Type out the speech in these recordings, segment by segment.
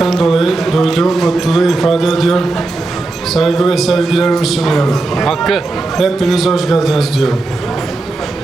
olmaktan dolayı duyduğum mutluluğu ifade ediyor. Saygı ve sevgilerimi sunuyorum. Hakkı. Hepiniz hoş geldiniz diyorum.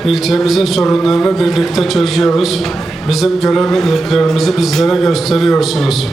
İlçemizin sorunlarını birlikte çözüyoruz. Bizim görevliliklerimizi bizlere gösteriyorsunuz.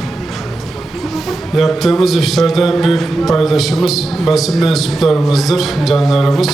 Yaptığımız işlerde en büyük paydaşımız basın mensuplarımızdır, canlarımız.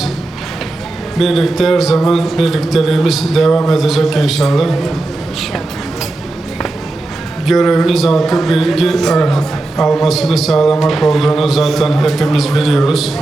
Birlikte her zaman birlikteliğimiz devam edecek inşallah. Göreviniz halkın bilgi e, almasını sağlamak olduğunu zaten hepimiz biliyoruz.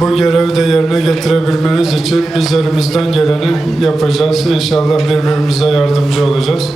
Bu görevi de yerine getirebilmeniz için biz elimizden geleni yapacağız. İnşallah birbirimize yardımcı olacağız.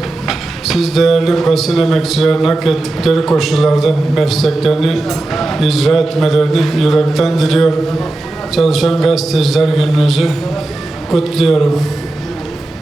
Siz değerli basın emekçilerinin hak ettikleri koşullarda mesleklerini icra etmelerini yürekten diliyor. Çalışan gazeteciler gününüzü kutluyorum.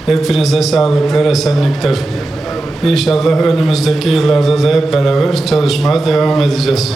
Hepinize sağlıklar, esenlikler. İnşallah önümüzdeki yıllarda da hep beraber çalışmaya devam edeceğiz.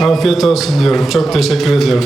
Afiyet olsun diyorum. Çok teşekkür ediyorum.